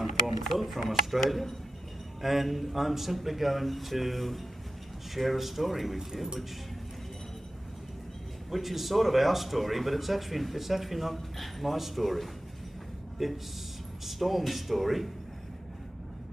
I'm Paul McQuillan from Australia, and I'm simply going to share a story with you, which which is sort of our story, but it's actually it's actually not my story. It's Storm's story,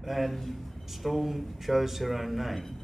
and Storm chose her own name.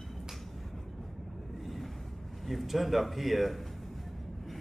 You've turned up here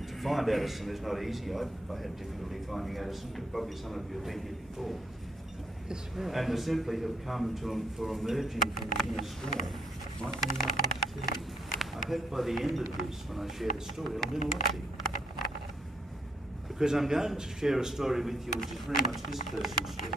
to find Addison is not easy. I, I had difficulty finding Addison, but probably some of you have been here before. And to simply have come to him for emerging from the inner storm might mean not much to you. I hope by the end of this, when I share the story, it'll mean a lot to you. Because I'm going to share a story with you which is very much this person's story.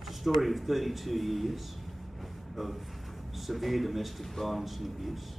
It's a story of 32 years of severe domestic violence and abuse.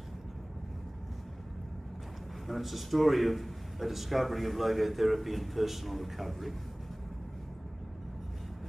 And it's a story of a discovery of logotherapy and personal recovery.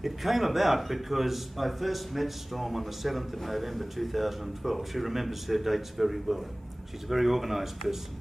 It came about because I first met Storm on the 7th of November 2012. She remembers her dates very well. She's a very organised person.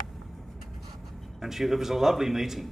And she, it was a lovely meeting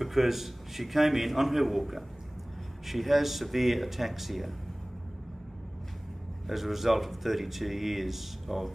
because she came in on her walker. She has severe ataxia as a result of 32 years of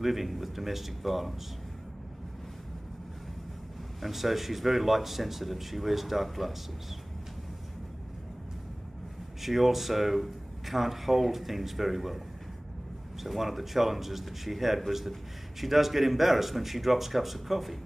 living with domestic violence. And so she's very light sensitive. She wears dark glasses. She also can't hold things very well. So one of the challenges that she had was that she does get embarrassed when she drops cups of coffee.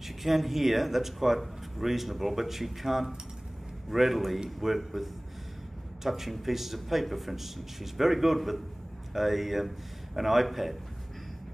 She can hear, that's quite reasonable, but she can't readily work with touching pieces of paper, for instance. She's very good with a, um, an iPad.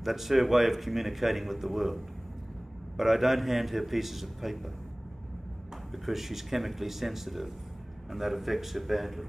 That's her way of communicating with the world. But I don't hand her pieces of paper because she's chemically sensitive and that affects her badly.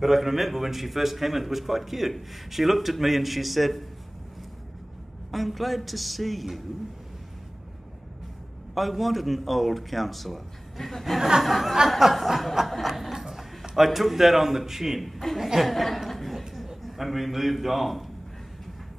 But I can remember when she first came in, it was quite cute. She looked at me and she said, I'm glad to see you. I wanted an old counsellor. I took that on the chin and we moved on.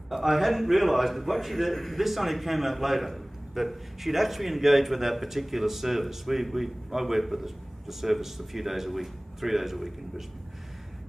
I hadn't realised that what she did, this only came out later, that she'd actually engage with that particular service. We, we, I worked with the, the service a few days a week, three days a week in Brisbane.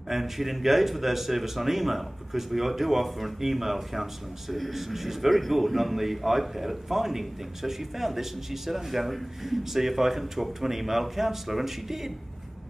And she'd engage with that service on email because we do offer an email counselling service. And she's very good on the iPad at finding things. So she found this and she said, I'm going to see if I can talk to an email counsellor. And she did.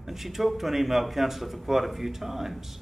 And she talked to an email counsellor for quite a few times.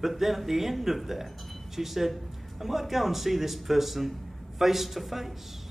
But then at the end of that, she said, I might go and see this person face to face.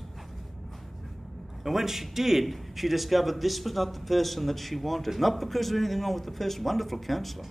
And when she did, she discovered this was not the person that she wanted. Not because there was anything wrong with the person, wonderful counsellor.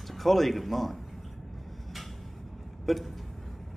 It's a colleague of mine. But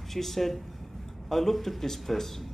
she said, I looked at this person.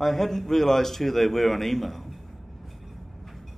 I hadn't realised who they were on email.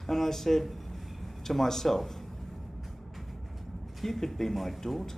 And I said to myself, you could be my daughter.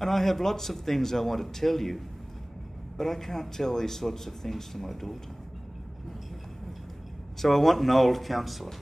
And I have lots of things I want to tell you, but I can't tell these sorts of things to my daughter. So I want an old counsellor.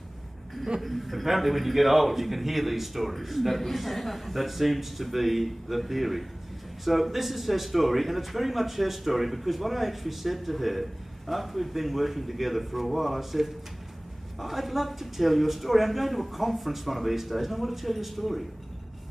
Apparently, when you get old, you can hear these stories. That, was, that seems to be the theory. So this is her story, and it's very much her story because what I actually said to her after we'd been working together for a while, I said, I'd love to tell you a story. I'm going to a conference one of these days, and I want to tell you a story.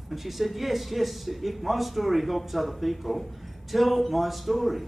And she said, Yes, yes, if my story helps other people, tell my story.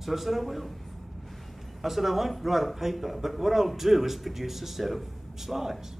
So I said, I will. I said, I won't write a paper, but what I'll do is produce a set of slides,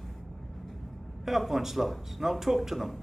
PowerPoint slides, and I'll talk to them.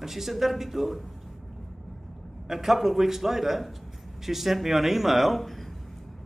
And she said, That'd be good. And a couple of weeks later, she sent me on email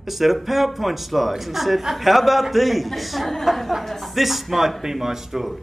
a set of PowerPoint slides and said, How about these? this might be my story.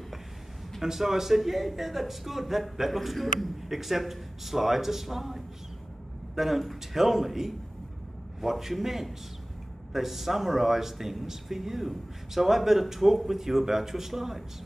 And so I said, Yeah, yeah, that's good. That, that looks good. Except slides are slides. They don't tell me what you meant. They summarise things for you. So I better talk with you about your slides.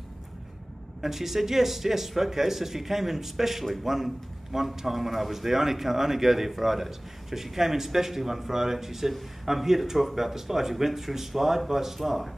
And she said, Yes, yes, okay. So she came in specially one, one time when I was there. I only, come, only go there Fridays. So she came in specially one Friday and she said, I'm here to talk about the slides. She went through slide by slide.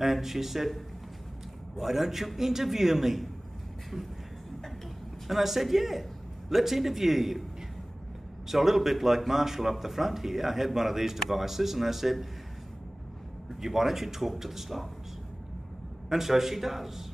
And she said, Why don't you interview me? And I said, Yeah, let's interview you. So, a little bit like Marshall up the front here, I had one of these devices and I said, why don't you talk to the slides? And so she does.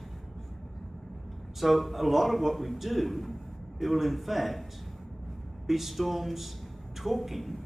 So a lot of what we do, it will in fact be Storms talking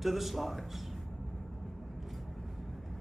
to the slides.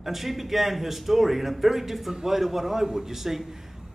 And she began her story in a very different way to what I would. You see,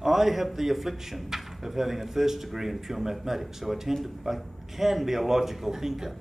I have the affliction of having a first degree in pure mathematics, so I tend to, I can be a logical thinker.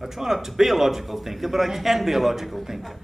I try not to be a logical thinker, but I can be a logical thinker.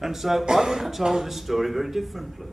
And so I would have told this story very differently.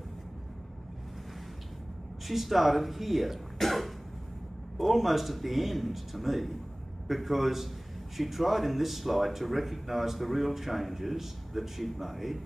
She started here, almost at the end to me, because she tried in this slide to recognise the real changes that she'd made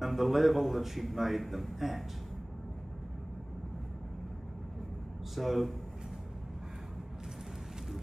and the level that she'd made them at. So,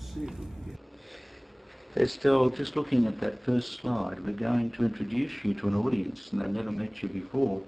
see if we can get. Estelle, just looking at that first slide, we're going to introduce you to an audience and they've never met you before.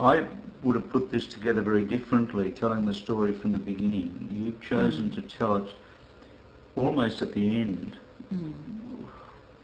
I would have put this together very differently, telling the story from the beginning. You've chosen mm. to tell it almost at the end. Mm.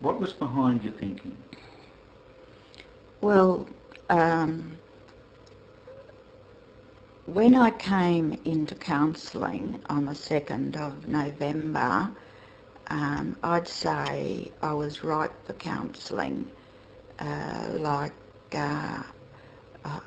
What was behind your thinking? Well, um, when I came into counselling on the 2nd of November, um, I'd say I was ripe for counselling. Uh, like uh,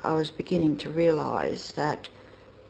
I was beginning to realise that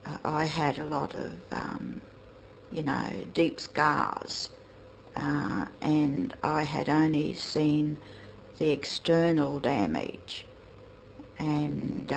uh, I had a lot of, um, you know, deep scars, uh, and I had only seen the external damage. And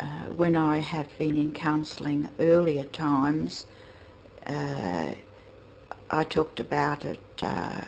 uh, when I have been in counselling earlier times, uh, I talked about it uh,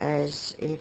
as if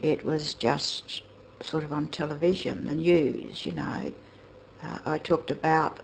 it was just sort of on television, the news, you know. Uh, I talked about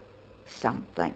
something.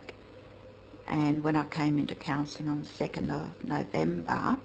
And when I came into counselling on the 2nd of November,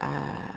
uh,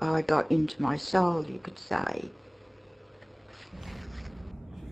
I got into my soul, you could say.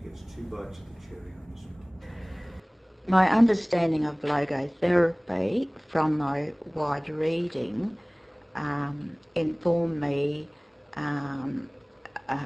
Gets two bites of the cherry on. My understanding of logotherapy from my wide reading um, informed me um,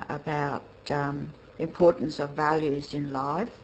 about um, importance of values in life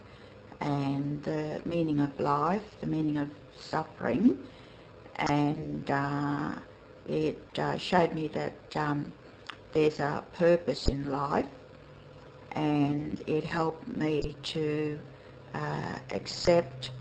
and the meaning of life, the meaning of suffering, and uh, it uh, showed me that um, there's a purpose in life and it helped me to uh, accept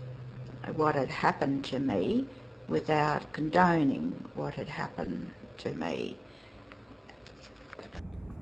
what had happened to me without condoning what had happened to me.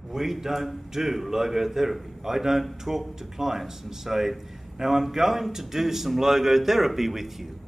We don't do logotherapy. I don't talk to clients and say, now I'm going to do some logotherapy with you.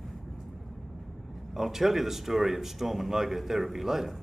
I'll tell you the story of Storm and logotherapy later.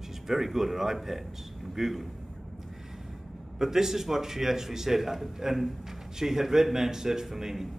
She's very good at iPads and Googling. But this is what she actually said, uh, and she had read Man's Search for Meaning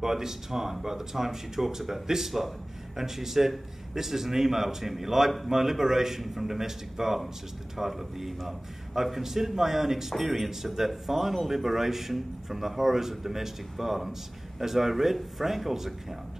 by this time, by the time she talks about this slide. And she said, This is an email to me. Like my Liberation from Domestic Violence is the title of the email. I've considered my own experience of that final liberation from the horrors of domestic violence as I read Frankl's account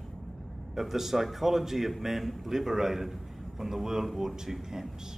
of the psychology of men liberated from the World War II camps.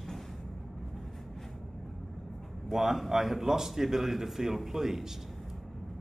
One, I had lost the ability to feel pleased,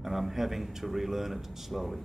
and I'm having to relearn it slowly.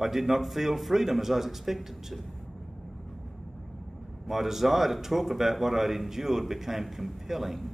I did not feel freedom as I was expected to. My desire to talk about what I'd endured became compelling,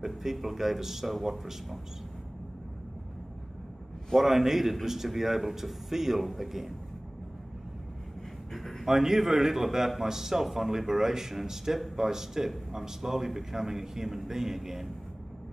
but people gave a so what response. What I needed was to be able to feel again. I knew very little about myself on liberation, and step by step, I'm slowly becoming a human being again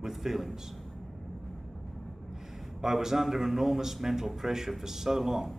with feelings. I was under enormous mental pressure for so long.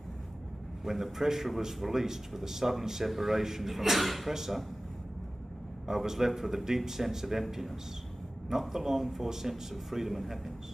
When the pressure was released with a sudden separation from the oppressor, I was left with a deep sense of emptiness, not the longed for sense of freedom and happiness.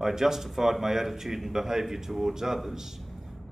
I justified my attitude and behaviour towards others,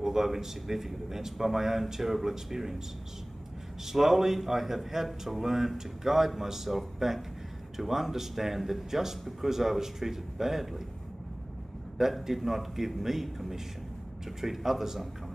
although insignificant events, by my own terrible experiences. Slowly, I have had to learn to guide myself back to understand that just because I was treated badly, that did not give me permission to treat others unkindly.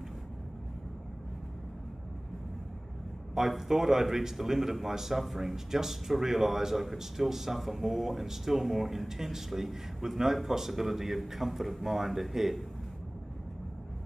I thought I'd reached the limit of my sufferings just to realise I could still suffer more and still more intensely with no possibility of comfort of mind ahead.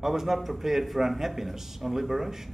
I was not prepared for unhappiness on liberation.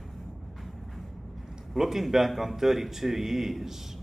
Looking back on 32 years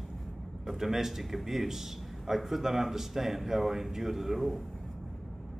of domestic abuse, I could not understand how I endured it at all.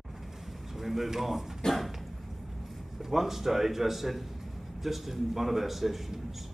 So we move on. At one stage, I said, just in one of our sessions,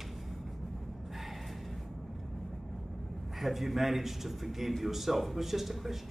have you managed to forgive yourself? It was just a question.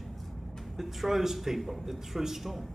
It throws people, it threw Storm.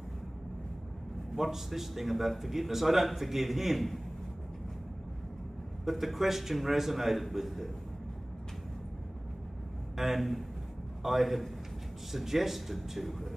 What's this thing about forgiveness? I don't forgive him. But the question resonated with her. And I had suggested to her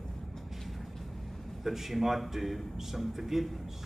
that she might do some forgiveness.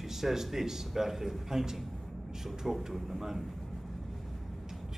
She says this about her painting. And she'll talk to it in a moment.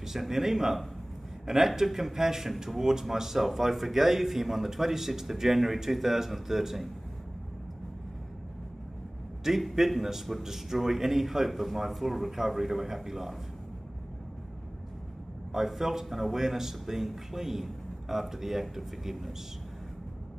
She sent me an email. An act of compassion towards myself. I forgave him on the 26th of January 2013. Deep bitterness would destroy any hope of my full recovery to a happy life. I felt an awareness of being clean after the act of forgiveness,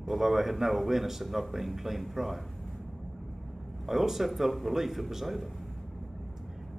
although I had no awareness of not being clean prior. I also felt relief it was over.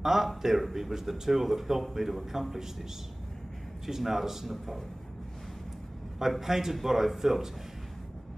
Art therapy was the tool that helped me to accomplish this. She's an artist and a poet. I painted what I felt.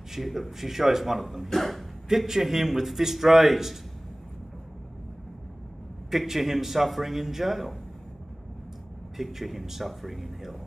She, she shows one of them here. Picture him with fist raised. Picture him suffering in jail. Picture him suffering in hell.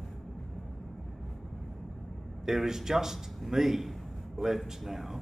There is just me left now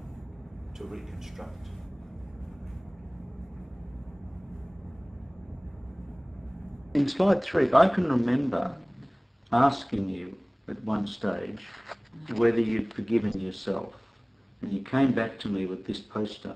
to reconstruct. In slide three, I can remember asking you at one stage whether you'd forgiven yourself, and you came back to me with this poster.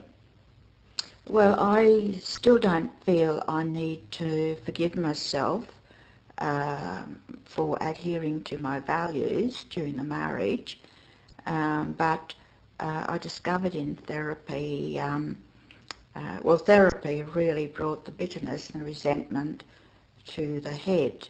Well, I still don't feel I need to forgive myself um, for adhering to my values during the marriage, um, but uh, I discovered in therapy, um, uh, well, therapy really brought the bitterness and resentment to the head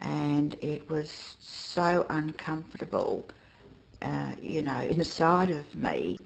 and it was so uncomfortable, uh, you know, inside of me.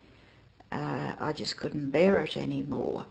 Uh, I just couldn't bear it anymore,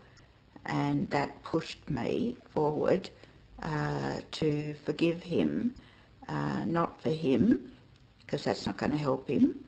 and that pushed me forward uh, to forgive him, uh, not for him, because that's not going to help him,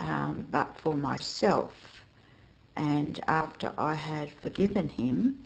um, but for myself. And after I had forgiven him,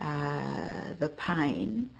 uh, the pain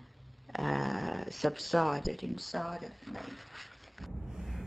uh, subsided inside of me.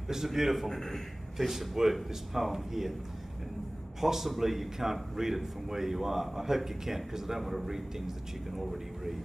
This is a beautiful piece of work, this poem here, and possibly you can't read it from where you are. I hope you can, because I don't want to read things that you can already read.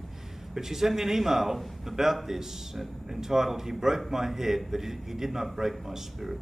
But she sent me an email about this uh, entitled, He Broke My Head, but he, he did not break my spirit.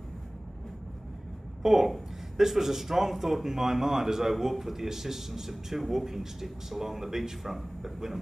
Paul, this was a strong thought in my mind as I walked with the assistance of two walking sticks along the beachfront at Wynnum.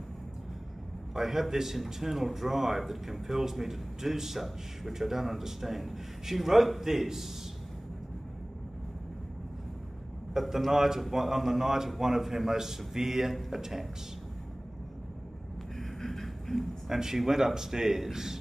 I have this internal drive that compels me to do such, which I don't understand. She wrote this at the night of one, on the night of one of her most severe attacks. And she went upstairs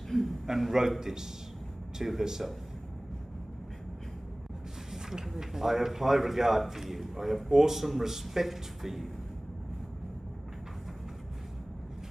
and wrote this to herself. I have high regard for you. I have awesome respect for you.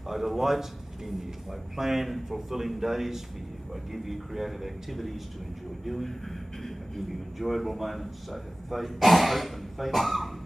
I delight in you. I plan fulfilling days for you. I give you creative activities to enjoy doing. I give you enjoyable moments. I have faith, hope and faith in you.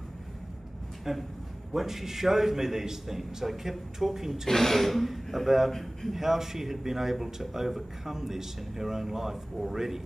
And when she showed me these things, I kept talking to her about how she had been able to overcome this in her own life already.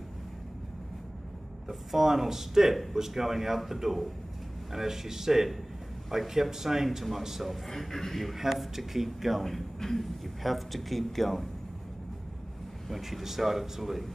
The final step was going out the door. And as she said, I kept saying to myself, you have to keep going. You have to keep going. When she decided to leave.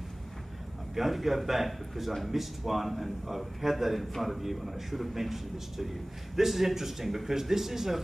I'm going to go back because I missed one and I've had that in front of you and I should have mentioned this to you. This is interesting because this is a,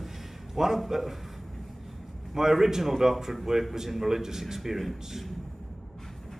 one of, uh, my original doctorate work was in religious experience.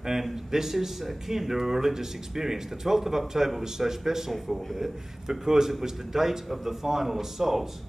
And this is akin to a religious experience. The 12th of October was so special for her because it was the date of the final assault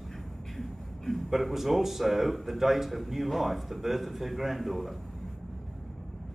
but it was also the date of new life, the birth of her granddaughter.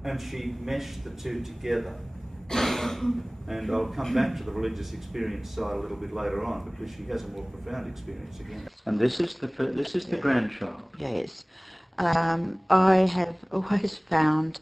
And she meshed the two together. and I'll come back to the religious experience side a little bit later on because she has a more profound experience again. And this is the this is the grandchild. Yes, um, I have always found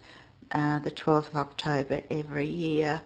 uh, the 12th of October every year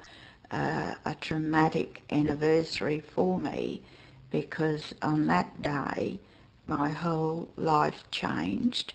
uh, a traumatic anniversary for me because on that day my whole life changed.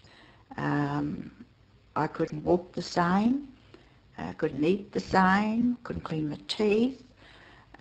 Um, I couldn't walk the same, I couldn't eat the same, couldn't clean my teeth,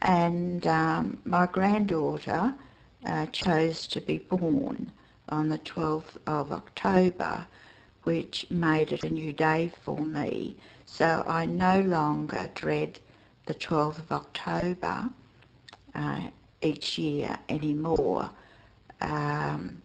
and um, my granddaughter uh, chose to be born on the 12th of October, which made it a new day for me. So I no longer dread the 12th of October uh, each year anymore. Um,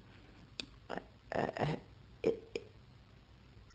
uh, it,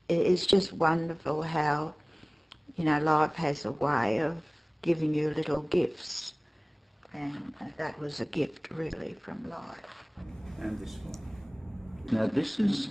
it's just wonderful how, you know, life has a way of giving you little gifts. And that was a gift really from life. And this one. Now this is,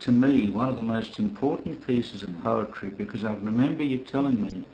to me, one of the most important pieces of poetry because I remember you telling me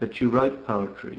that you wrote poetry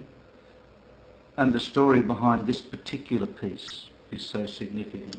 and the story behind this particular piece is so significant.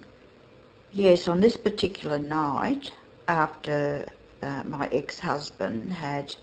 Yes, on this particular night, after uh, my ex-husband had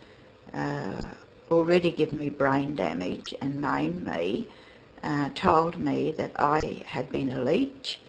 uh, already given me brain damage and maimed me, uh, told me that I had been a leech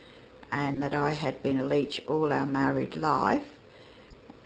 and that I had been a leech all our married life.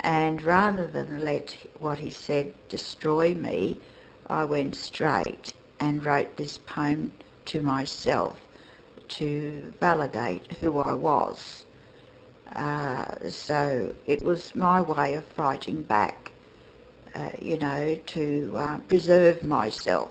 And rather than let what he said destroy me, I went straight and wrote this poem to myself to validate who I was. Uh, so it was my way of fighting back, uh, you know, to uh, preserve myself.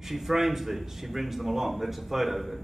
She frames these, she brings them along, that's a photo of it.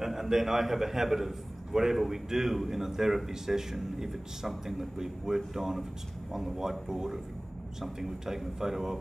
And, and then I have a habit of whatever we do in a therapy session, if it's something that we've worked on, if it's on the whiteboard, if it's something we've taken a photo of,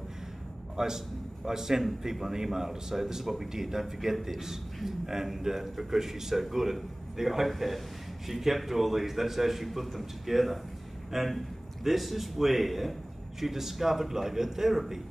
I, I send people an email to say, this is what we did, don't forget this. And uh, because she's so good at the iPad, she kept all these, that's how she put them together. And this is where she discovered logotherapy.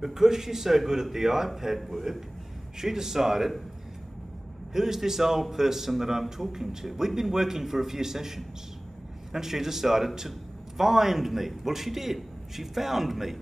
Because she's so good at the iPad work, she decided, who's this old person that I'm talking to? We'd been working for a few sessions. And she decided to find me. Well, she did. She found me.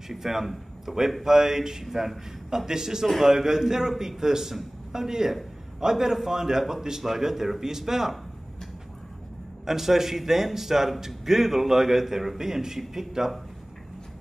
She found the web page. She found, oh, this is a logotherapy person. Oh dear, I better find out what this logotherapy is about. And so she then started to Google logotherapy and she picked up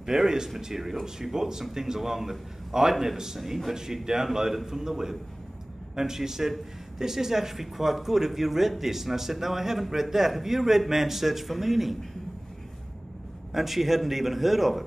various materials. She brought some things along that I'd never seen, but she'd downloaded from the web. And she said, This is actually quite good. Have you read this? And I said, No, I haven't read that. Have you read Man's Search for Meaning? and she hadn't even heard of it.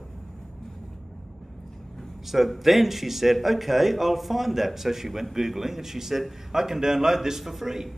So then she said, okay, I'll find that. So she went Googling and she said, I can download this for free.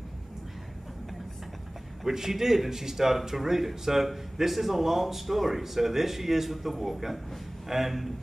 Which she did, and she started to read it. So this is a long story. So there she is with the walker, and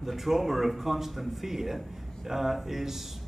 the trauma of constant fear uh, is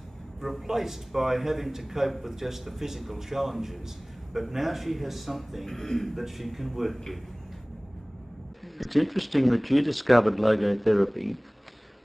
replaced by having to cope with just the physical challenges. But now she has something that she can work with. It's interesting that you discovered logotherapy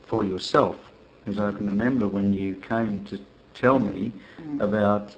for yourself, because I can remember when you came to tell me mm. about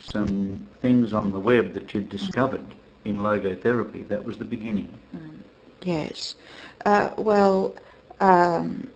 some things on the web that you'd discovered in logotherapy. That was the beginning. Mm. Yes. Uh, well, um,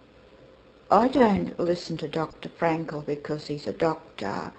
I don't listen to Dr. Frankl because he's a doctor.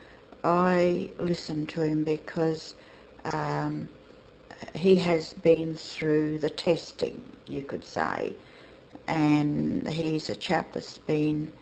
I listen to him because um, he has been through the testing, you could say, and he's a chap that's been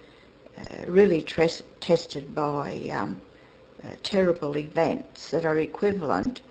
uh, really tres- tested by um, uh, terrible events that are equivalent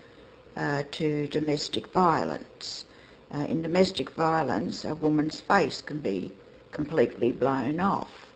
uh, to domestic violence. Uh, in domestic violence, a woman's face can be completely blown off.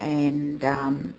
And um,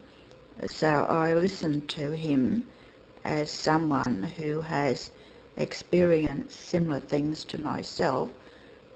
so I listen to him as someone who has experienced similar things to myself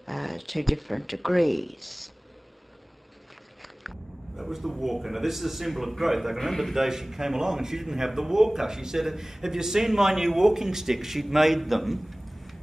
uh, to different degrees. That was the walker. Now, this is a symbol of growth. I can remember the day she came along and she didn't have the walker. She said, Have you seen my new walking sticks? She'd made them,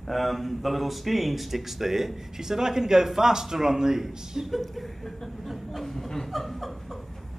um, the little skiing sticks there. She said, I can go faster on these.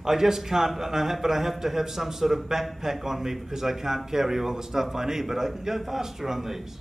I just can't, and I have, but I have to have some sort of backpack on me because I can't carry all the stuff I need, but I can go faster on these.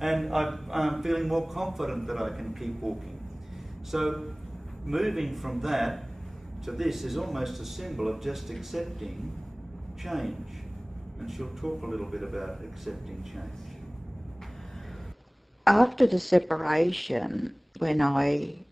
And I, I'm feeling more confident that I can keep walking. So, moving from that, to this is almost a symbol of just accepting change. And she'll talk a little bit about accepting change. After the separation, when I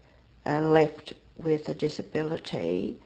uh, left with a disability,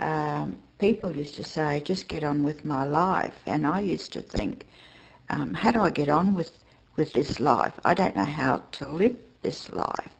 um, people used to say, just get on with my life. And I used to think, um, how do I get on with, with this life? I don't know how to live this life.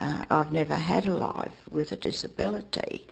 Uh, I've never had a life with a disability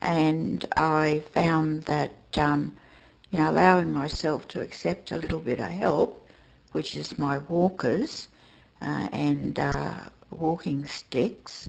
and I found that um, you know allowing myself to accept a little bit of help, which is my walkers and uh, walking sticks,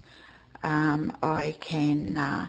um, I can uh,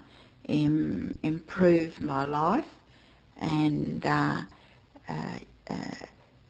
Im- improve my life and uh, uh, uh,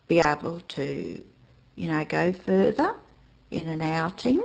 be able to you know go further in an outing.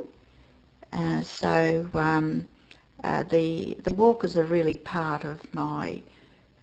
so. Um, uh, the the walkers are really part of my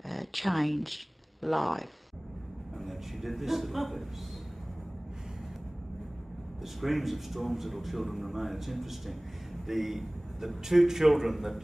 uh, changed life. And then she did this little. The screams of storms little children remain. It's interesting. The the two children that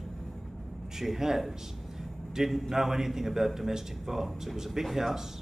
she has didn't know anything about domestic violence. It was a big house,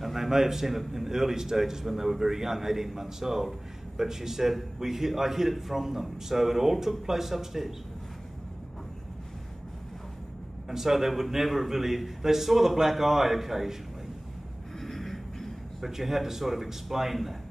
and they may have seen it in early stages when they were very young, 18 months old but she said, we I hid it from them. So it all took place upstairs. And so they would never really, they saw the black eye occasionally, but you had to sort of explain that.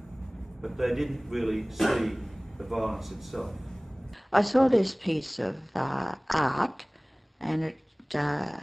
But they didn't really see the violence itself. I saw this piece of uh, art and it uh,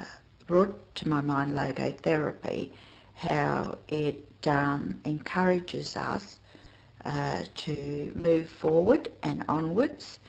brought to my mind logotherapy, how it um, encourages us uh, to move forward and onwards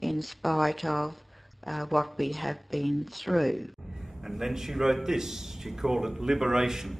in spite of uh, what we have been through. And then she wrote this, she called it Liberation.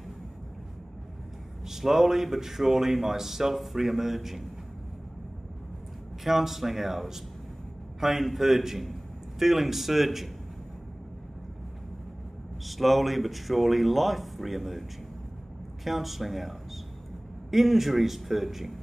Slowly but surely, my self re emerging. Counselling hours, pain purging, feeling surging. Slowly but surely, life re emerging. Counselling hours, injuries purging,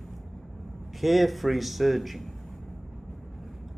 carefree surging.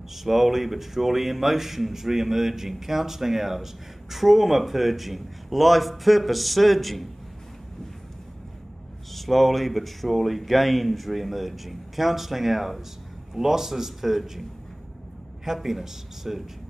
Slowly but surely, emotions re emerging, counselling hours, trauma purging, life purpose surging. Slowly but surely, gains re emerging, counselling hours, losses purging, happiness surging.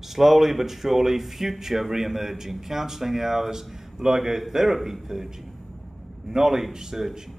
Slowly but surely, future re emerging, counselling hours, logotherapy purging, knowledge surging.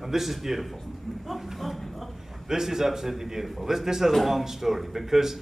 And this is beautiful. this is absolutely beautiful. This, this has a long story because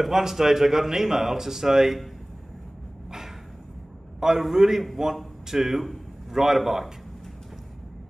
at one stage I got an email to say, I really want to ride a bike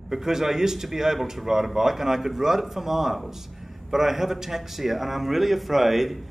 because I used to be able to ride a bike and I could ride it for miles, but I have a ataxia and I'm really afraid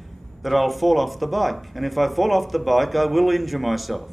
that I'll fall off the bike. And if I fall off the bike, I will injure myself.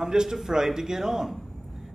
I'm just afraid to get on.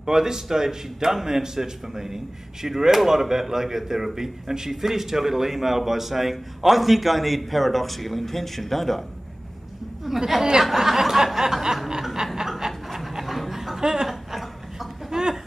By this stage, she'd done Man's Search for Meaning, she'd read a lot about logotherapy, and she finished her little email by saying, I think I need paradoxical intention, don't I?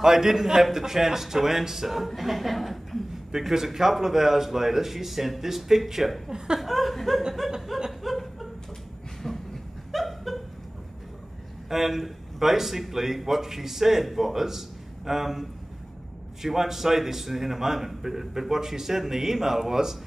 I didn't have the chance to answer because a couple of hours later she sent this picture. and basically what she said was, um, she won't say this in a moment, but, but what she said in the email was,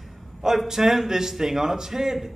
I've turned this thing on its head.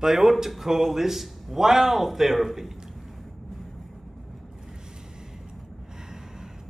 They ought to call this wow therapy.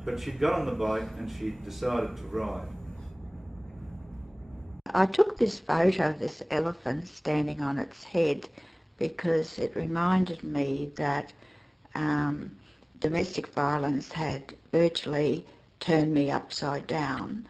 But she'd got on the bike and she decided to ride. I took this photo of this elephant standing on its head because it reminded me that um, domestic violence had virtually turned me upside down.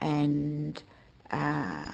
and uh,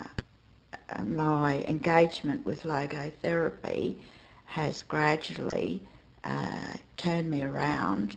my engagement with logotherapy has gradually uh, turned me around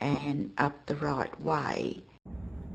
and up the right way.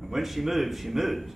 And when she moved, she moved.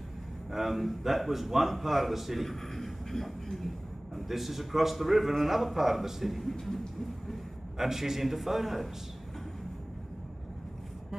Um, that was one part of the city. And this is across the river in another part of the city. And she's into photos.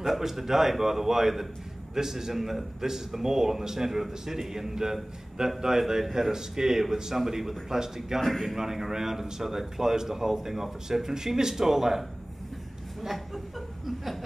That was the day, by the way, that this is in the this is the mall in the centre of the city, and uh, that day they'd had a scare with somebody with a plastic gun had been running around, and so they'd closed the whole thing off, etc. And she missed all that.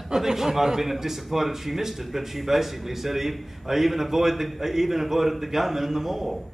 I think she might have been disappointed she missed it, but she basically said, "I even avoid the, I even avoided the gunman in the mall."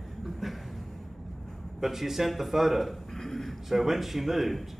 but she sent the photo. So when she moved,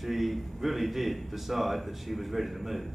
she really did decide that she was ready to move.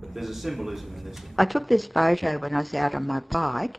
But there's a symbolism in this. I took this photo when I was out on my bike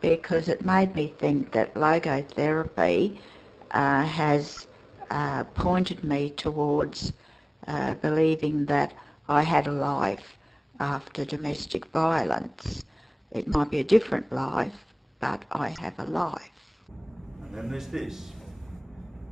because it made me think that logotherapy uh, has uh, pointed me towards uh, believing that I had a life after domestic violence. It might be a different life, but I have a life. And then there's this.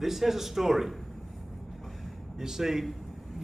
This has a story. You see,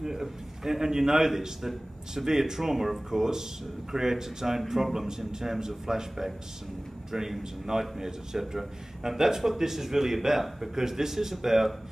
uh, and you know this, that severe trauma, of course, uh, creates its own problems in terms of flashbacks and dreams and nightmares, etc. And that's what this is really about, because this is about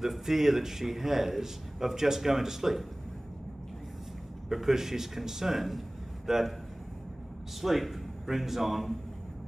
the fear that she has of just going to sleep. Because she's concerned that sleep brings on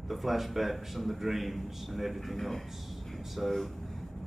the flashbacks and the dreams and everything else. So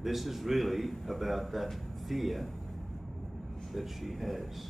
this is really about that fear that she has.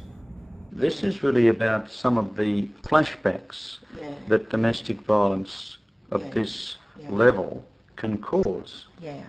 This is really about some of the flashbacks Yeah. that domestic violence of Yeah. this Yeah. level can cause. Yeah.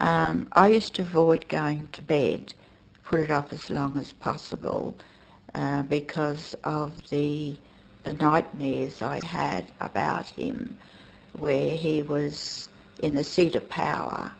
Um, I used to avoid going to bed, put it off as long as possible, uh, because of the the nightmares I had about him, where he was in the seat of power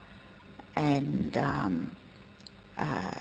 and um, uh,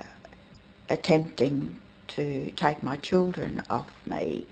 attempting to take my children off me.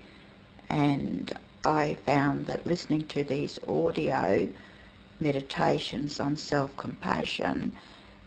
And I found that listening to these audio meditations on self-compassion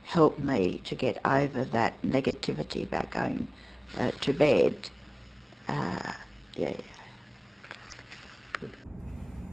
helped me to get over that negativity about going uh, to bed. Uh, yeah.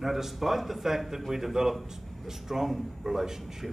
Now, despite the fact that we developed a strong relationship,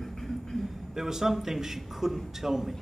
there were some things she couldn't tell me.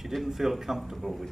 She didn't feel comfortable with.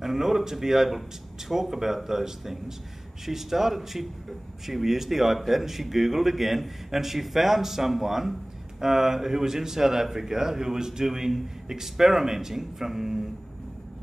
And in order to be able to talk about those things, she started, she, she used the iPad and she Googled again and she found someone uh, who was in South Africa who was doing experimenting from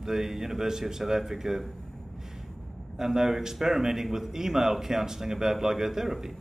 the University of South Africa and they were experimenting with email counselling about logotherapy.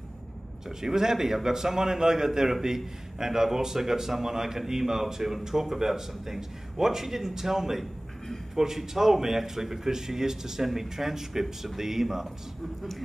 So she was happy. I've got someone in logotherapy, and I've also got someone I can email to and talk about some things. What she didn't tell me, well, she told me actually because she used to send me transcripts of the emails.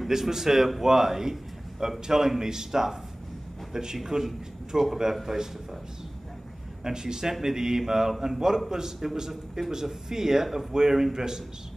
this was her way of telling me stuff that she couldn't talk about face to face. And she sent me the email, and what it was, it was a, it was a fear of wearing dresses.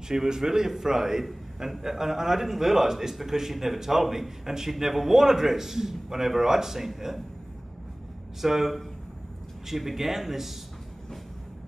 She was really afraid, and, and, and I didn't realise this because she'd never told me, and she'd never worn a dress whenever I'd seen her. So she began this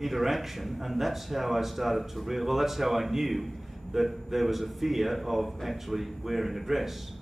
interaction, and that's how I started to realize, well, that's how I knew that there was a fear of actually wearing a dress,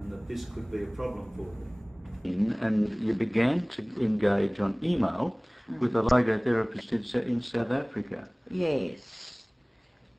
and that this could be a problem for her. And you began to engage on email with a logotherapist in, in South Africa. Yes.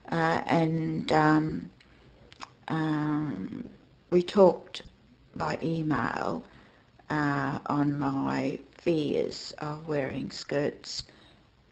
Uh, and um, um, we talked by email uh, on my fears of wearing skirts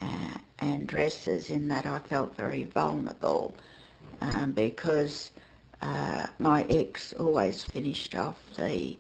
uh, and dresses in that I felt very vulnerable um, because uh, my ex always finished off the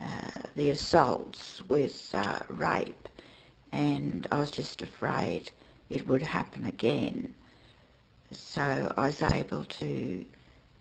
uh, the assaults with uh, rape and I was just afraid it would happen again. So I was able to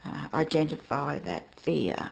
uh, identify that fear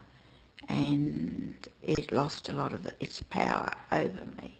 and it lost a lot of its power over me.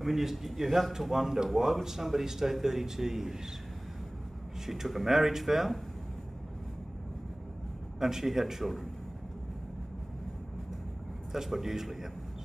I mean, you, you have to wonder why would somebody stay 32 years? She took a marriage vow, and she had children. That's what usually happens.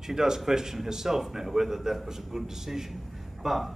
She does question herself now whether that was a good decision, but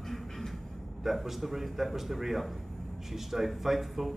that was the that was the reality. She stayed faithful.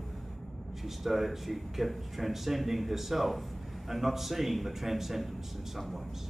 She stayed. She kept transcending herself and not seeing the transcendence in some ways.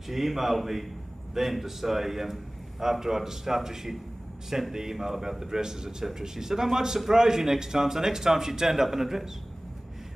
She emailed me then to say um, after I after she sent the email about the dresses etc. She said I might surprise you next time. So next time she turned up in a dress,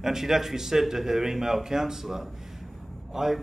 and she'd actually said to her email counsellor, I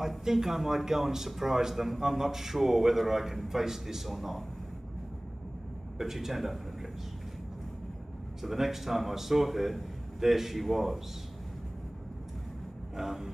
I think I might go and surprise them. I'm not sure whether I can face this or not. But she turned up in a dress. So the next time I saw her, there she was. Um,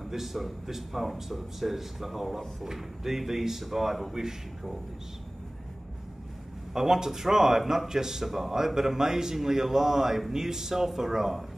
and this sort of this poem sort of says the whole lot for you. DV Survivor Wish, she called this. I want to thrive, not just survive, but amazingly alive, new self arrive.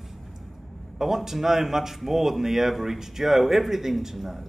I want to know much more than the average Joe, everything to know.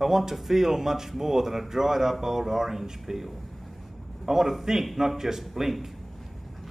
I want to feel much more than a dried up old orange peel. I want to think, not just blink.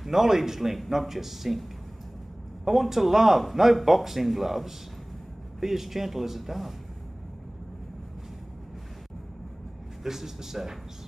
Knowledge link, not just sink. I want to love, no boxing gloves. Be as gentle as a dove. This is the sadness.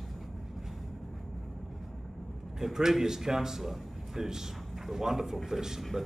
Her previous counsellor, who's a wonderful person, but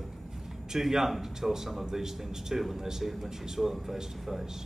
too young to tell some of these things too when they see when she saw them face to face.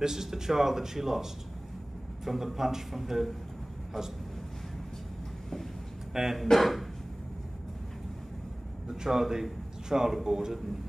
This is the child that she lost from the punch from her husband. And the child the child aborted and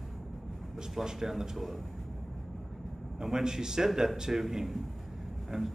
was flushed down the toilet. And when she said that to him, and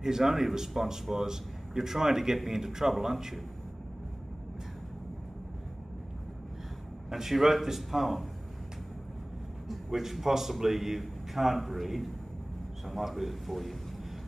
his only response was, You're trying to get me into trouble, aren't you? And she wrote this poem, which possibly you can't read, so I might read it for you.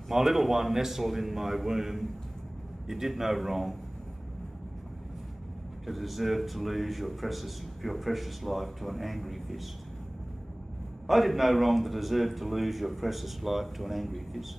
My little one nestled in my womb, you did no wrong to deserve to lose your precious, your precious life to an angry fist. I did no wrong to deserve to lose your precious life to an angry fist.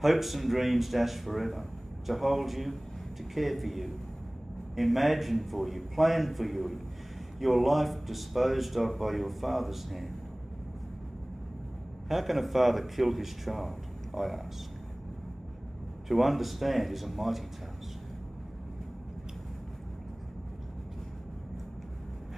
Hopes and dreams dash forever, to hold you, to care for you, imagine for you, plan for you, your life disposed of by your father's hand. How can a father kill his child? I ask. To understand is a mighty task.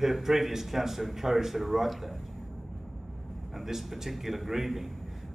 Her previous counsellor encouraged her to write that. And this particular grieving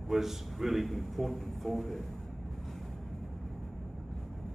was really important for her.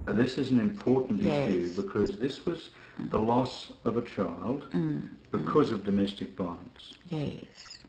This is an important yes. issue because this was the loss of a child mm. because of domestic violence. Yes.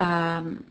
Um,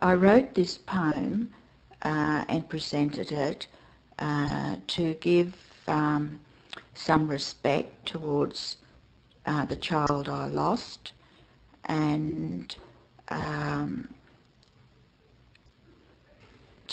I wrote this poem uh, and presented it uh, to give um, some respect towards uh, the child I lost and um,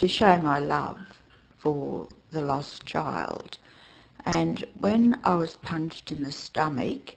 to show my love for the lost child. And when I was punched in the stomach,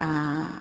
uh,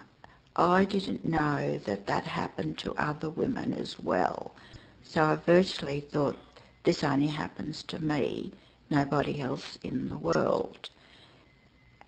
I didn't know that that happened to other women as well. So I virtually thought this only happens to me, nobody else in the world.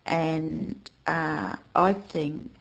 And uh, I think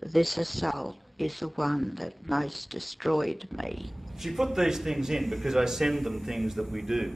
this assault is the one that most destroyed me. She put these things in because I send them things that we do,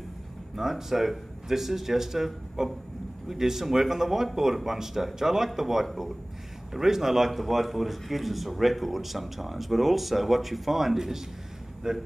right? So this is just a, well, we did some work on the whiteboard at one stage. I like the whiteboard. The reason I like the whiteboard is it gives us a record sometimes, but also what you find is that,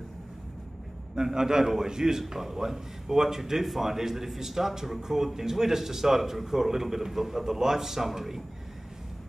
and I don't always use it by the way, but what you do find is that if you start to record things, we just decided to record a little bit of the, of the life summary.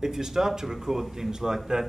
If you start to record things like that,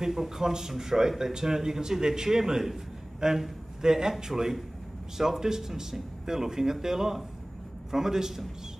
people concentrate, they turn, you can see their chair move, and they're actually self distancing. They're looking at their life from a distance.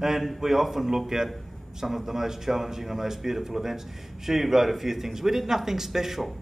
And we often look at some of the most challenging and most beautiful events. She wrote a few things. We did nothing special.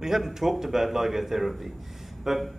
We hadn't talked about logotherapy, but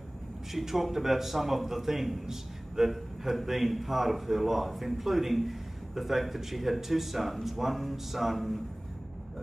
she talked about some of the things that had been part of her life, including the fact that she had two sons. One son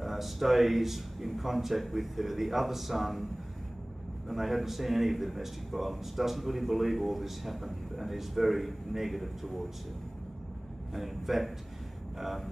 uh, stays in contact with her, the other son and they hadn't seen any of the domestic violence, doesn't really believe all this happened and is very negative towards it. And in fact, um,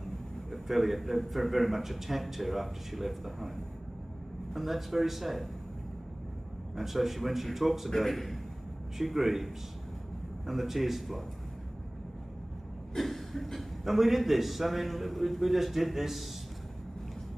fairly, very, very much attacked her after she left the home. And that's very sad. And so she, when she talks about it, she grieves and the tears flow. And we did this. I mean, we just did this.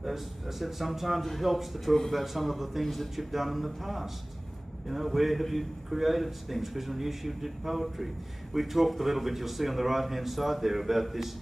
As I said, sometimes it helps to talk about some of the things that you've done in the past. You know, where have you created things? Because on you did poetry. We talked a little bit, you'll see on the right hand side there, about this,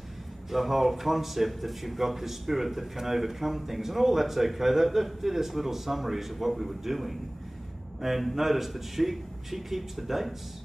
the whole concept that you've got this spirit that can overcome things. And all that's okay. That, that, they're just little summaries of what we were doing. And notice that she, she keeps the dates.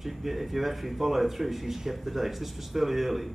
She, if you actually follow through, she's kept the dates. This was fairly early.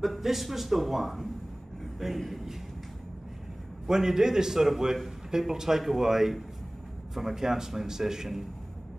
But this was the one. When you do this sort of work, people take away from a counselling session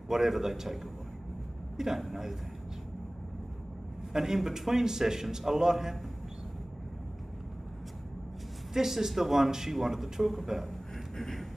whatever they take away. You don't know that. And in between sessions, a lot happens. This is the one she wanted to talk about.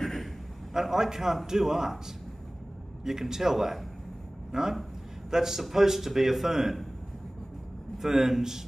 And I can't do art. You can tell that. No? That's supposed to be a fern. Ferns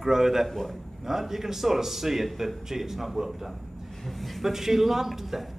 grow that way. Right? You can sort of see it, but gee, it's not well done. But she loved that.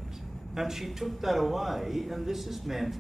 And she took that away, and this has meant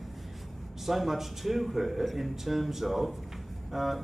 so much to her in terms of uh,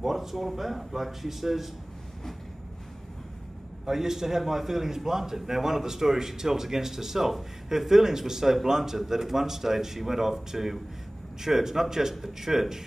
what it's all about. Like she says, I used to have my feelings blunted. Now, one of the stories she tells against herself, her feelings were so blunted that at one stage she went off to church, not just the church,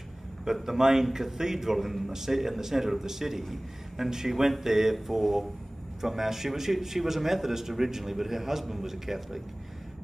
but the main cathedral in the, in the centre of the city, and she went there for for mass. She was she, she was a Methodist originally, but her husband was a Catholic,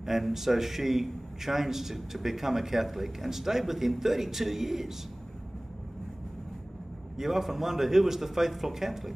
and so she changed to, to become a Catholic and stayed with him 32 years. You often wonder who was the faithful Catholic.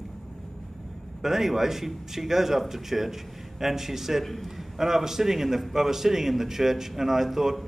But anyway, she, she goes up to church and she said, and I was sitting in the I was sitting in the church and I thought,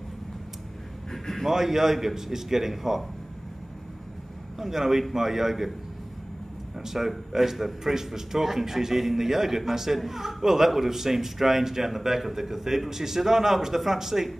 my yogurt is getting hot. I'm going to eat my yogurt. And so, as the priest was talking, she's eating the yogurt. And I said, Well, that would have seemed strange down the back of the cathedral. She said, Oh, no, it was the front seat.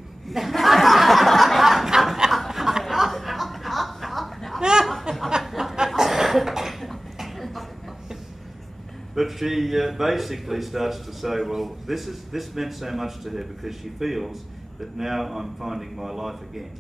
but she uh, basically starts to say, Well, this, is, this meant so much to her because she feels that now I'm finding my life again.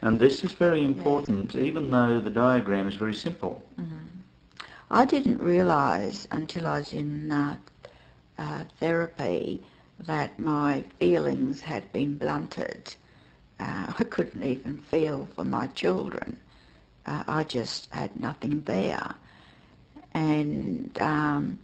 And this is very important, even though the diagram is very simple. Mm-hmm. I didn't realise until I was in uh, uh, therapy that my feelings had been blunted. Uh, I couldn't even feel for my children. Uh, I just had nothing there. And um,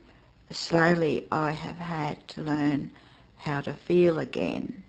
slowly I have had to learn how to feel again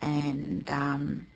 and um,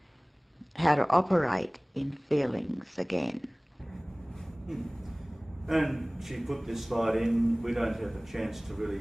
how to operate in feelings again. Hmm. And she put this slide in. We don't have a chance to really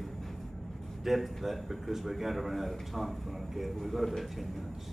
depth that because we're going to run out of time if we're not careful. We've got about 10 minutes.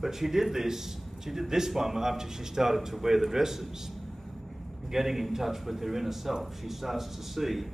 But she did this, she did this one after she started to wear the dresses, getting in touch with her inner self. She starts to see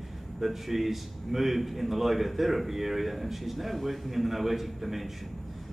that she's moved in the logotherapy area and she's now working in the noetic dimension.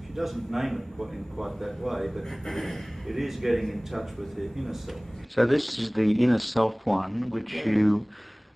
She doesn't name it quite in quite that way, but it is getting in touch with her inner self. So this is the inner self one, which you.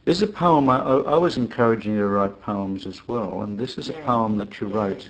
This is a poem. I, I was encouraging you to write poems as well, and this is a poem that you wrote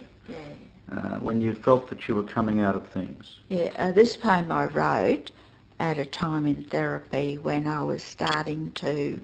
uh, when you felt that you were coming out of things. Yeah, uh, this poem I wrote at a time in therapy when I was starting to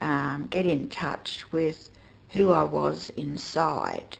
um, get in touch with who I was inside,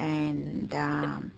and um,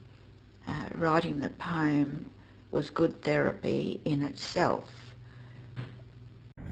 uh, writing the poem was good therapy in itself.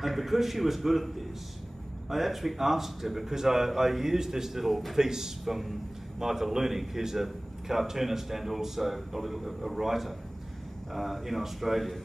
And because she was good at this, I actually asked her because I, I used this little piece from Michael Leunig, who's a cartoonist and also a little a writer uh, in Australia.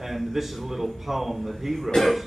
And this is a little poem that he wrote.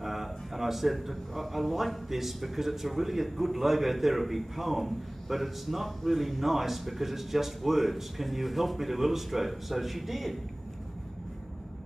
Uh, and I said, I, I like this because it's a really a good logotherapy poem but it's not really nice because it's just words. Can you help me to illustrate it? So she did.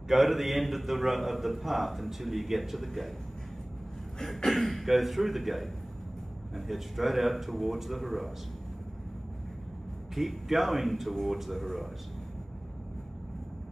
Go to the end of the, of the path until you get to the gate. Go through the gate and head straight out towards the horizon. Keep going towards the horizon.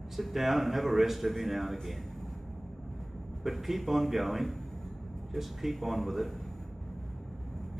Sit down and have a rest every now and again. But keep on going. Just keep on with it.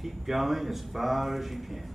Keep going as far as you can.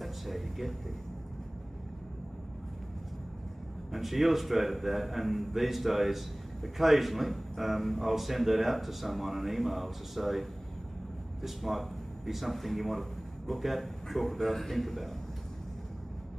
That's how you get there. And she illustrated that, and these days, occasionally, um, I'll send that out to someone an email to say, this might be something you want to look at, talk about, think about,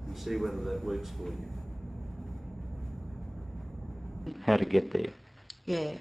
and see whether that works for you. How to get there? Yeah.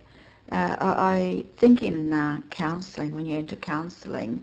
Uh, I, I think in uh, counselling, when you enter counselling,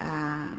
uh,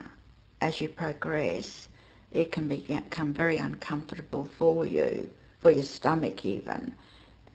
as you progress, it can become very uncomfortable for you, for your stomach even,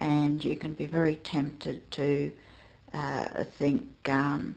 and you can be very tempted to uh, think, um,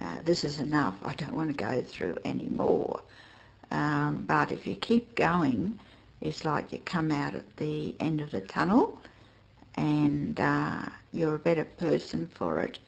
uh, this is enough, I don't want to go through any more. Um, but if you keep going, it's like you come out at the end of the tunnel and uh, you're a better person for it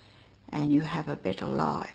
and you have a better life.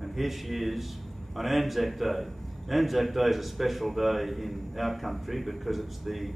And here she is on Anzac Day. Anzac Day is a special day in our country because it's the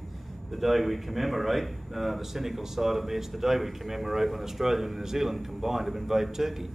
the day we commemorate, uh, the cynical side of me, it's the day we commemorate when Australia and New Zealand combined to invade Turkey.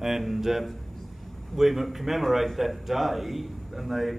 And uh, we commemorate that day and they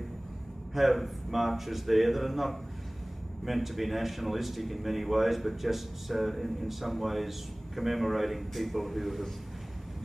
have marches there that are not meant to be nationalistic in many ways, but just uh, in, in some ways commemorating people who have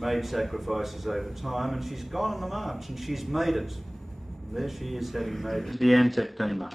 made sacrifices over time. And she's gone on the march and she's made it. And there she is having made it. The Anzac Day March.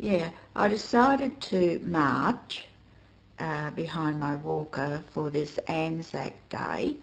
Yeah, I decided to march uh, behind my walker for this Anzac Day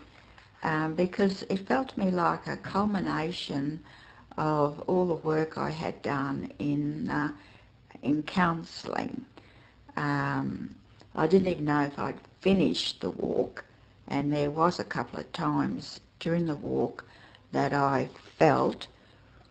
um, because it felt to me like a culmination of all the work I had done in uh, in counselling. Um, I didn't even know if I'd finished the walk, and there was a couple of times during the walk that I felt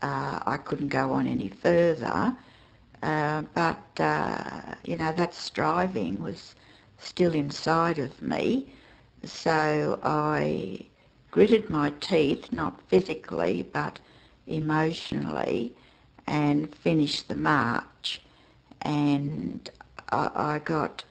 uh, I couldn't go on any further. Uh, but, uh, you know, that striving was still inside of me. So I gritted my teeth, not physically, but emotionally, and finished the march and I, I got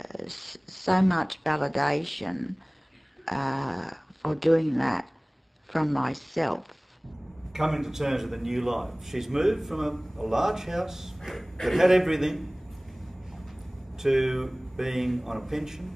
uh, so much validation uh, for doing that from myself. Coming to terms with a new life. She's moved from a, a large house that had everything to being on a pension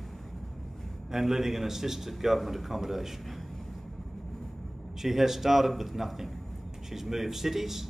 and living in assisted government accommodation. She has started with nothing. She's moved cities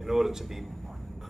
in order to be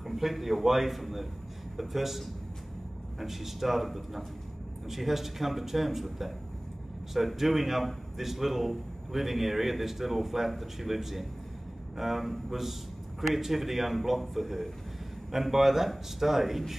completely away from the, the person and she started with nothing. And she has to come to terms with that. So doing up this little living area, this little flat that she lives in, um, was creativity unblocked for her. And by that stage,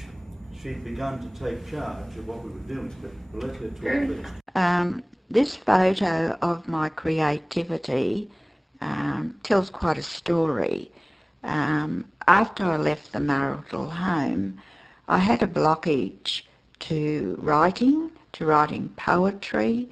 she'd begun to take charge of what we were doing. But let her talk first. Um, this photo of my creativity um, tells quite a story. Um, after I left the marital home, I had a blockage to writing, to writing poetry.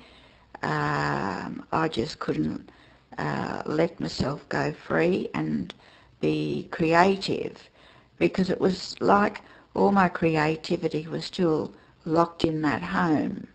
Um, I just couldn't uh, let myself go free and be creative because it was like all my creativity was still locked in that home.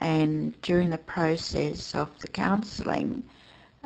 And during the process of the counselling,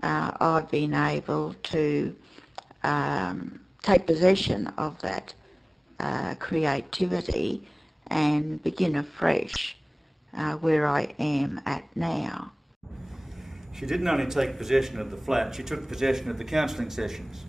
uh, I've been able to um, take possession of that uh, creativity and begin afresh uh, where I am at now. She didn't only take possession of the flat, she took possession of the counselling sessions.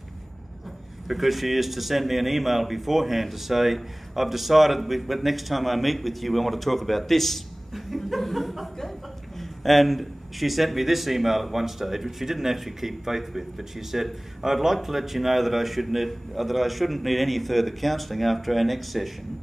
Because she used to send me an email beforehand to say, I've decided but next time I meet with you, we want to talk about this. and she sent me this email at one stage, which she didn't actually keep faith with, but she said, "I'd like to let you know that I should need, uh, that I shouldn't need any further counselling after our next session,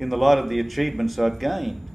in the light of the achievements I've gained.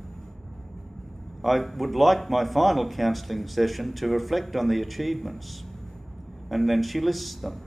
I would like my final counselling session to reflect on the achievements." And then she lists them.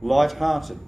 Light-hearted,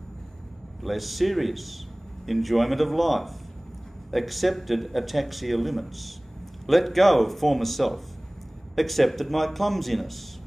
less serious, enjoyment of life, accepted ataxia limits let go of former self, accepted my clumsiness,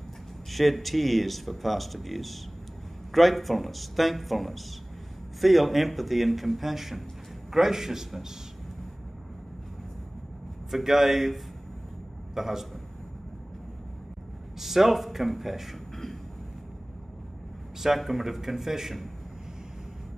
shed tears for past abuse, gratefulness, thankfulness, feel empathy and compassion, graciousness, forgave the husband, self compassion, sacrament of confession.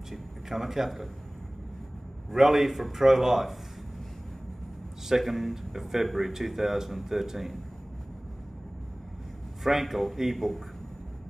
She'd become a Catholic. Rally for pro life, 2nd of February 2013. Frankl ebook,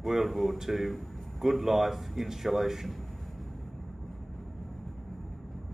World War II, Good Life Installation.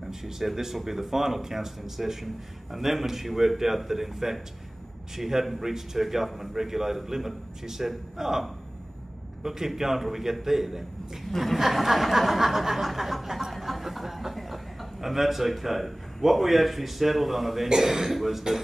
And she said this will be the final counselling session. And then, when she worked out that in fact she hadn't reached her government regulated limit, she said, Oh, we'll keep going till we get there then. and that's okay. What we actually settled on eventually was that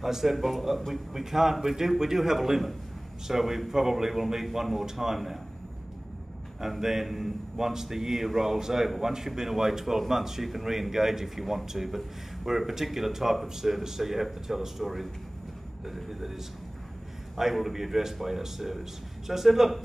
I said, well, uh, we, we can't, we do, we do have a limit, so we probably will meet one more time now. And then once the year rolls over, once you've been away 12 months, you can re engage if you want to, but we're a particular type of service, so you have to tell a story that, that is able to be addressed by our service. So I said, look,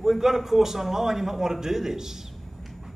we've got a course online, you might want to do this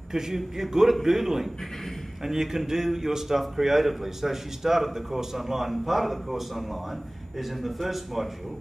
because you, you're good at Googling and you can do your stuff creatively. So she started the course online. Part of the course online is in the first module.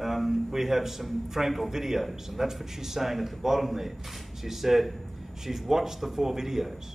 Um, we have some Frankl videos, and that's what she's saying at the bottom there. She said she's watched the four videos.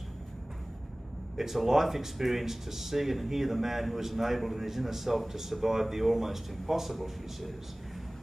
It's a life experience to see and hear the man who has enabled in his inner self to survive the almost impossible, she says.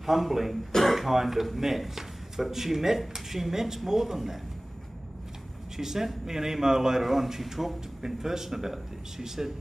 Humbling kind of met. But she met she meant more than that. She sent me an email later on. She talked in person about this. She said,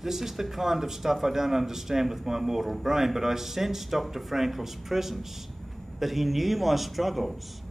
This is the kind of stuff I don't understand with my mortal brain, but I sensed Dr. Frankl's presence, that he knew my struggles,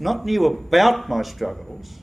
not knew about my struggles,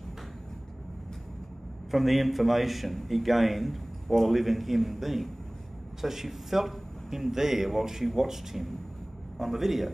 from the information he gained while a living human being. So she felt him there while she watched him on the video.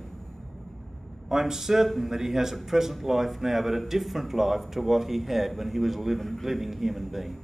I'm certain that he has a present life now, but a different life to what he had when he was a living, living human being.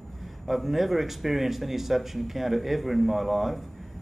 I've never experienced any such encounter ever in my life,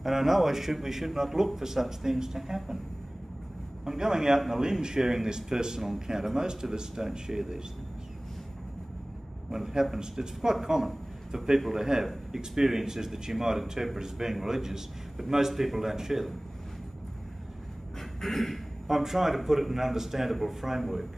and I know I should, we should not look for such things to happen. I'm going out on a limb sharing this personal encounter. Most of us don't share these things. When it happens, it's quite common for people to have experiences that you might interpret as being religious, but most people don't share them. I'm trying to put it in an understandable framework.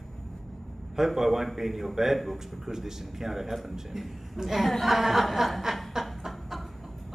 Hope I won't be in your bad books because this encounter happened to me.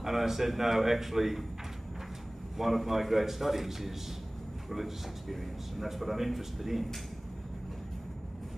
and I said, no, actually, one of my great studies is religious experience, and that's what I'm interested in.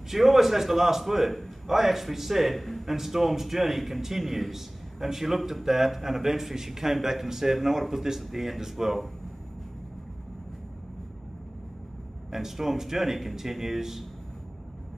She always has the last word. I actually said, and Storm's journey continues. And she looked at that, and eventually she came back and said, and I want to put this at the end as well. And Storm's journey continues,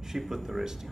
she put the rest in.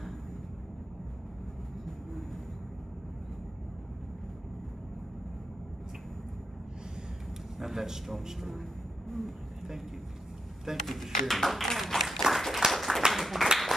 And that's Storm's story. Thank you. Thank you for sharing.